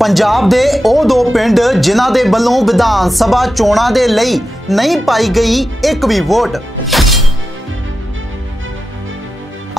ਪੰਜਾਬ ਦੇ ਉਹ ਦੋ ਪਿੰਡ ਜਿਨ੍ਹਾਂ ਦੇ ਵੱਲੋਂ ਵਿਧਾਨ ਸਭਾ ਚੋਣਾਂ ਦੇ ਲਈ ਨਹੀਂ ਪਾਈ ਗਈ ਇੱਕ ਵੀ ਵੋਟ।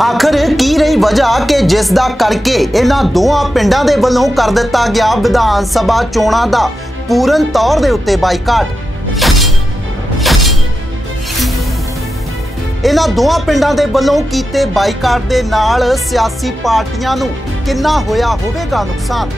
ਆਖਰ ਕੀ ਰਹੀ ਵਜ੍ਹਾ ਕਿ ਜਿਸ ਦਾ ਕਰਕੇ ਇਹਨਾਂ ਦੋਹਾਂ ਪਿੰਡਾਂ ਦੇ ਵੱਲੋਂ ਕਰ ਦਿੱਤਾ ਗਿਆ ਵਿਧਾਨ ਸਭਾ ਚੋਣਾਂ ਦਾ ਪੂਰਨ ਤੌਰ ਦੇ ਉੱਤੇ ਬਾਈਕਾਟ? ਇਹਨਾਂ ਦੋਹਾਂ ਪਿੰਡਾਂ ਦੇ ਵੱਲੋਂ ਕੀਤੇ ਬਾਈਕਾਟ ਦੇ ਨਾਲ ਸਿਆਸੀ ਪਾਰਟੀਆਂ ਨੂੰ ਕਿੰਨਾ ਹੋਇਆ ਹੋਵੇਗਾ ਨੁਕਸਾਨ?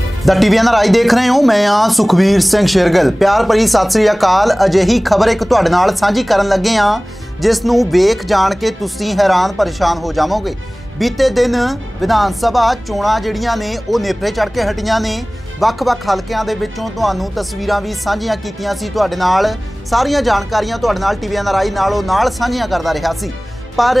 ਦਾ ਟੀਵੀਐਨ ਰਾਜ ਦੇਖ ਰਹੇ ਹੋ, ਮੈਂ ਆ ਸੁਖਵੀਰ ਸਿੰਘ ਸ਼ੇਰਗਲ। ਪਿਆਰ ਭਰੀ ਸਤਿ ਸ੍ਰੀ ਅਕਾਲ। ਅਜਿਹੀ ਖਬਰ ਇੱਕ ਤੁਹਾਡੇ ਨਾਲ ਸਾਂਝੀ ਕਰਨ ਲੱਗੇ ਆ ਜਿਸ ਨੂੰ ਵੇਖ ਜਾਣ ਕੇ ਤੁਸੀਂ ਹੈਰਾਨ ਪਰੇਸ਼ਾਨ ਹੋ ਜਾਵੋਗੇ। ਬੀਤੇ ਦਿਨ ਵਿਧਾਨ ਸਭਾ ਚੋਣਾਂ ਜਿਹੜੀਆਂ ਨੇ, ਉਹ ਨੇਪਰੇ ਚੜ ਕੇ ਹਟੀਆਂ ਨੇ। ਵੱਖ-ਵੱਖ ਹਲਕਿਆਂ ਦੇ ਵਿੱਚੋਂ ਤੁਹਾਨੂੰ ਤਸਵੀਰਾਂ ਵੀ ਸਾਂਝੀਆਂ ਕੀਤੀਆਂ ਸੀ ਤੁਹਾਡੇ ਨਾਲ। ਸਾਰੀਆਂ ਜਾਣਕਾਰੀਆਂ ਤੁਹਾਡੇ ਨਾਲ ਟੀਵੀਐਨ ਰਾਜ ਨਾਲੋਂ ਨਾਲ ਸਾਂਝੀਆਂ ਕਰਦਾ ਰਿਹਾ ਸੀ। ਪਰ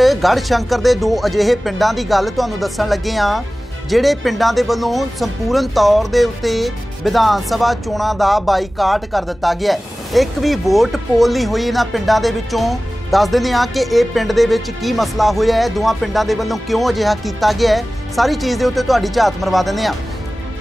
ਗੜ ਸ਼ੰਕਰ ਦੇ ਦੋ ਅਜਿਹੇ ਪਿੰਡਾਂ ਦੀ ਗੱਲ ਤੁਹਾਨੂੰ ਦੱਸਣ ਲੱਗੇ ਆ ਜਿਹੜੇ ਪਿੰਡਾਂ ਦੇ ਵੱਲੋਂ ਸੰਪੂਰਨ ਤੌਰ ਦੇ ਉੱਤੇ ਵਿਧਾਨ ਸਭਾ ਚੋਣਾਂ ਦਾ ਬਾਈਕਾਟ ਕਰ ਦਿੱਤਾ ਗਿਆ ਹੈ। ਇੱਕ ਵੀ ਵੋਟ ਪੋਲ ਨਹੀਂ ਹੋਈ ਇਹਨਾਂ ਪਿੰਡਾਂ ਦੇ ਵਿੱਚੋਂ। ਦੱਸ ਦਿੰਦੇ ਆ ਕਿ ਇਹ ਪਿੰਡ ਦੇ ਵਿੱਚ ਕੀ ਮਸਲਾ ਹੋਇਆ ਹੈ, ਦੋਹਾਂ ਪਿੰਡਾਂ ਦੇ ਵੱਲੋਂ ਕਿਉਂ ਅਜਿਹਾ ਕੀਤਾ ਗਿਆ ਹੈ। ਸਾਰੀ ਚੀਜ਼ ਦੇ ਉੱਤੇ ਤੁਹਾਡੀ ਝਾਤ ਮਰਵਾ ਦਿੰਦੇ ਆ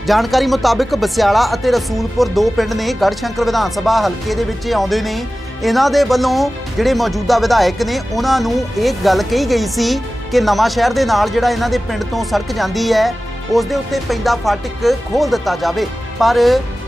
ਜਾਣਕਾਰੀ ਮੁਤਾਬਕ ਬਸਿਆਲਾ ਅਤੇ ਰਸੂਲਪੁਰ ਦੋ ਪਿੰਡ ਨੇ ਗੜਸ਼ੰਕਰ ਵਿਧਾਨ ਸਭਾ ਹਲਕੇ ਦੇ ਵਿੱਚ ਆਉਂਦੇ ਨੇ। ਇਹਨਾਂ ਦੇ ਵੱਲੋਂ ਜਿਹੜੇ ਮੌਜੂਦਾ ਵਿਧਾਇਕ ਨੇ, ਉਹਨਾਂ ਨੂੰ ਇਹ ਗੱਲ ਕਹੀ ਗਈ ਸੀ ਕਿ ਨਵਾਂ ਸ਼ਹਿਰ ਦੇ ਨਾਲ ਜਿਹੜਾ ਇਹਨਾਂ ਦੇ ਪਿੰਡ ਤੋਂ ਸੜਕ ਜਾਂਦੀ ਹੈ ਉਸ ਦੇ ਉੱਤੇ ਪੈਂਦਾ ਫਾਟਕ ਖੋਲ ਦਿੱਤਾ ਜਾਵੇ। ਪਰ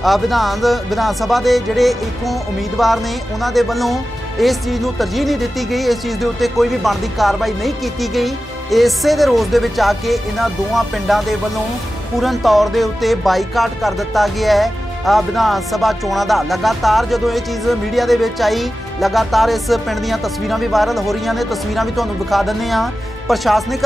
ਅ, ਵਿਧਾਨ ਵਿਧਾਨ ਸਭਾ ਦੇ ਜਿਹੜੇ ਇੱਥੋਂ ਉਮੀਦਵਾਰ ਨੇ ਉਹਨਾਂ ਦੇ ਵੱਲੋਂ ਇਸ ਚੀਜ਼ ਨੂੰ ਤਰਜੀਹ ਨਹੀਂ ਦਿੱਤੀ ਗਈ। ਇਸ ਚੀਜ਼ ਦੇ ਉੱਤੇ ਕੋਈ ਵੀ ਬਣਦੀ ਕਾਰਵਾਈ ਨਹੀਂ ਕੀਤੀ ਗਈ। ਇਸੇ ਦੇ ਰੋਸ ਦੇ ਵਿੱਚ ਆ ਕੇ ਇਹਨਾਂ ਦੋਵਾਂ ਪਿੰਡਾਂ ਦੇ ਵੱਲੋਂ ਪੂਰਨ ਤੌਰ ਦੇ ਉੱਤੇ ਬਾਈਕਾਟ ਕਰ ਦਿੱਤਾ ਗਿਆ ਹੈ। ਆ ਵਿਧਾਨ ਸਭਾ ਚੋਣਾਂ ਦਾ। ਲਗਾਤਾਰ ਜਦੋਂ ਇਹ ਚੀਜ਼ ਮੀਡੀਆ ਦੇ ਵਿੱਚ ਆਈ ਲਗਾਤਾਰ ਇਸ ਪਿੰਡ ਦੀਆਂ ਤਸਵੀਰਾਂ ਵੀ ਵਾਇਰਲ ਹੋ ਰਹੀਆਂ ਨੇ। ਤਸਵੀਰਾਂ ਵੀ ਤੁਹਾਨੂੰ ਦਿਖਾ ਦਿੰਨੇ ਆ ਪ੍ਰਸ਼ਾਸਨਿਕ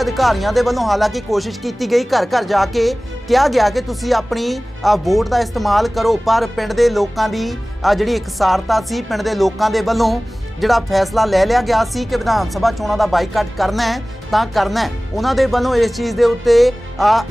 ਅਧਿਕਾਰੀਆਂ ਦੇ ਵੱਲੋਂ ਹਾਲਾਂਕਿ ਕੋਸ਼ਿਸ਼ ਕੀਤੀ ਗਈ, ਘਰ ਘਰ ਜਾ ਕੇ ਕਿਹਾ ਗਿਆ ਕਿ ਤੁਸੀਂ ਆਪਣੀ ਵੋਟ ਦਾ ਇਸਤੇਮਾਲ ਕਰੋ, ਪਰ ਪਿੰਡ ਦੇ ਲੋਕਾਂ ਦੀ ਜਿਹੜੀ ਇਕਸਾਰਤਾ ਸੀ, ਪਿੰਡ ਦੇ ਲੋਕਾਂ ਦੇ ਵੱਲੋਂ ਜਿਹੜਾ ਫੈਸਲਾ ਲੈ ਲਿਆ ਗਿਆ ਸੀ ਕਿ ਵਿਧਾਨ ਸਭਾ ਚੋਣਾਂ ਦਾ ਬਾਈਕਾਟ ਕਰਨਾ ਹੈ, ਤਾਂ ਕਰਨਾ ਹੈ। ਉਹਨਾਂ ਦੇ ਵੱਲੋਂ ਇਸ ਚੀਜ਼ ਦੇ ਉੱਤੇ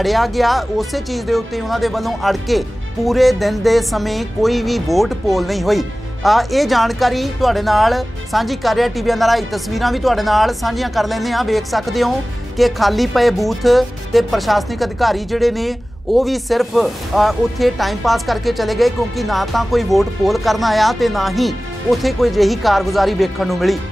ਅੜਿਆ ਗਿਆ। ਉਸੇ ਚੀਜ਼ ਦੇ ਉੱਤੇ ਉਹਨਾਂ ਦੇ ਵੱਲੋਂ ਅੜ ਕੇ ਪੂਰੇ ਦਿਨ ਦੇ ਸਮੇਂ ਕੋਈ ਵੀ ਵੋਟ ਪੋਲ ਨਹੀਂ ਹੋਈ। ਆ, ਇਹ ਜਾਣਕਾਰੀ ਤੁਹਾਡੇ ਨਾਲ ਸਾਂਝੀ ਕਰ ਰਿਹਾ ਟੀਵੀ ਰਾਹੀਂ ਤਸਵੀਰਾਂ ਵੀ ਤੁਹਾਡੇ ਨਾਲ ਸਾਂਝੀਆਂ ਕਰ ਲੈਂਦੇ ਆ ਵੇਖ ਸਕਦੇ ਹੋ ਕਿ ਖਾਲੀ ਪਏ ਬੂਥ ਤੇ ਪ੍ਰਸ਼ਾਸਨਿਕ ਅਧਿਕਾਰੀ ਜਿਹੜੇ ਨੇ, ਉਹ ਵੀ ਸਿਰਫ ਉੱਥੇ ਟਾਈਮ ਪਾਸ ਕਰਕੇ ਚਲੇ ਗਏ, ਕਿਉਂਕਿ ਨਾ ਤਾਂ ਕੋਈ ਵੋਟ ਪੋਲ ਕਰਨ ਆਇਆ ਤੇ ਨਾ ਹੀ ਉੱਥੇ ਕੋਈ ਜਿਹੀ ਕਾਰਗੁਜ਼ਾਰੀ ਵੇਖਣ ਨੂੰ ਮਿਲੀ।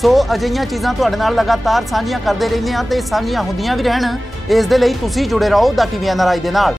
ਸੋ ਅਜਿਹੀਆਂ ਚੀਜ਼ਾਂ ਤੁਹਾਡੇ ਨਾਲ ਲਗਾਤਾਰ ਸਾਂਝੀਆਂ ਕਰਦੇ ਰਹਿੰਦੇ ਆ ਤੇ ਸਾਂਝੀਆਂ ਹੁੰਦੀਆਂ ਵੀ ਰਹਿਣ। ਇਸ ਦੇ ਲਈ ਤੁਸੀਂ ਜੁੜੇ ਰਹੋ ਦਾ ਟੀਵੀ ਰਾਹੀਂ ਦੇ ਨਾਲ।